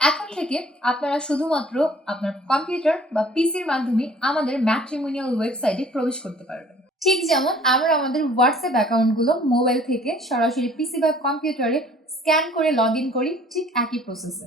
এখন থেকে আপনারা শুধুমাত্র আপনার কম্পিউটার বা পিসির মাধ্যমে আমাদের ম্যাট্রিমোনিয়াল ওয়েবসাইটে প্রবেশ করতে পারবেন। ঠিক যেমন আমরা আমাদের হোয়াটসঅ্যাপ অ্যাকাউন্টগুলো মোবাইল থেকে সরাসরি পিসি বা কম্পিউটারে স্ক্যান করে লগ ইন করি ঠিক একই প্রসেসে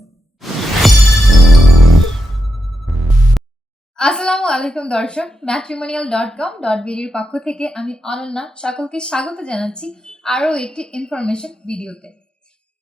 আসসালামু আলাইকুম দর্শক ম্যাট্রিমোনিয়াল ডট কম ডট বিডির পক্ষ থেকে আমি অনন্যা, সকলকে স্বাগত জানাচ্ছি আরও একটি ইনফরমেশন ভিডিওতে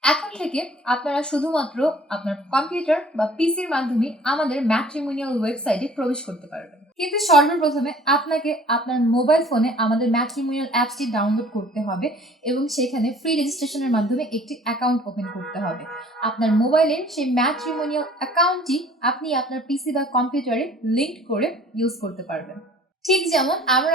এখন থেকে আপনারা শুধুমাত্র আপনার কম্পিউটার বা পিসির মাধ্যমে আমাদের ম্যাট্রিমোনিয়াল ওয়েবসাইটে প্রবেশ করতে পারবেন। কিন্তু সর্বপ্রথমে আপনাকে আপনার মোবাইল ফোনে আমাদের ম্যাট্রিমোনিয়াল অ্যাপসটি ডাউনলোড করতে হবে এবং সেখানে ফ্রি রেজিস্ট্রেশনের মাধ্যমে একটি অ্যাকাউন্ট ওপেন করতে হবে। আপনার মোবাইলের সেই ম্যাট্রিমোনিয়াল অ্যাকাউন্টটি আপনি আপনার পিসি বা কম্পিউটারে লিঙ্ক করে ইউজ করতে পারবেন। ঠিক যেমন আমরা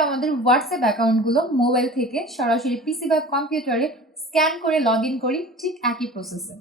আমাদের হোয়াটসঅ্যাপ অ্যাকাউন্টগুলো মোবাইল থেকে সরাসরি পিসি বা কম্পিউটারে স্ক্যান করে লগ ইন করি ঠিক একই প্রসেসে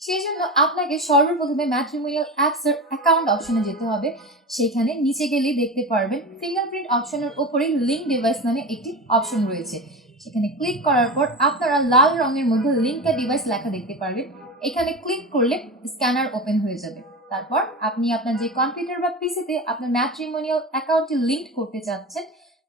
সেই জন্য আপনাকে সর্বপ্রথমে ম্যাট্রিমোনিয়াল অ্যাপসের অ্যাকাউন্ট অপশনে যেতে হবে। সেখানে নিচে গেলেই দেখতে পারবেন ফিঙ্গারপ্রিন্ট অপশনের ওপরেই লিঙ্ক ডিভাইস নামে একটি অপশন রয়েছে। সেখানে ক্লিক করার পর আপনারা লাল রঙের মধ্যে লিঙ্ক ডিভাইস লেখা দেখতে পারবেন। এখানে ক্লিক করলে স্ক্যানার ওপেন হয়ে যাবে। তারপর আপনি আপনার যে কম্পিউটার বা পিসিতে আপনার ম্যাট্রিমোনিয়াল অ্যাকাউন্টটি লিঙ্ক করতে চাচ্ছেন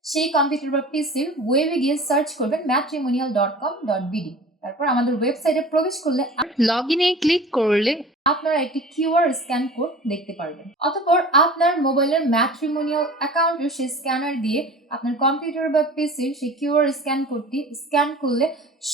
সেই কম্পিউটার বা পিসির ওয়েবে গিয়ে সার্চ করবেন matrimonial dot com dot BD তারপর আমাদের ওয়েবসাইটে প্রবেশ করলে লগ ইনে ক্লিক করলে আপনারা একটি কিউআর স্ক্যান কোড দেখতে পারবেন। অতঃপর আপনার মোবাইলের ম্যাট্রিমোনিয়াল অ্যাকাউন্টের সেই স্ক্যানার দিয়ে আপনার কম্পিউটার বা পিসির সেই কিউআর স্ক্যান কোডটি স্ক্যান করলে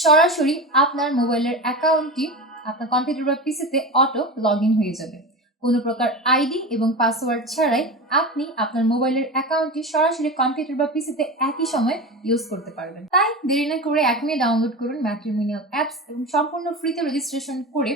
সরাসরি আপনার মোবাইলের অ্যাকাউন্টটি আপনার কম্পিউটার বা পিসিতে অটো লগ ইন হয়ে যাবে। কোনো প্রকার আইডি এবং পাসওয়ার্ড ছাড়াই আপনি আপনার মোবাইলের অ্যাকাউন্টটি সরাসরি কম্পিউটার বা পিসিতে একই সময় ইউজ করতে পারবেন। তাই দেরি না করে এখনই ডাউনলোড করুন ম্যাট্রিমোনিয়াল অ্যাপস এবং সম্পূর্ণ ফ্রিতে রেজিস্ট্রেশন করে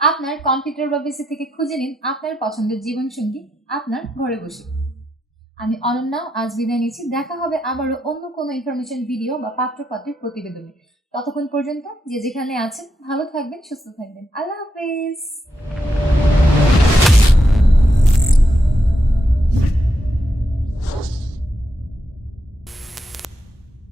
আপনার কম্পিউটার বা পিসি থেকে খুঁজে নিন আপনার পছন্দের জীবনসঙ্গী আপনার ঘরে বসে। আমি অনন্যা, আজ বিদায় নিচ্ছি। দেখা হবে আবারও অন্য কোনো ইনফরমেশন ভিডিও বা পাত্রপাত্রের প্রতিবেদনে। ততক্ষণ পর্যন্ত যে যেখানে আছেন, ভালো থাকবেন, সুস্থ থাকবেন। আল্লাহ হাফেজ।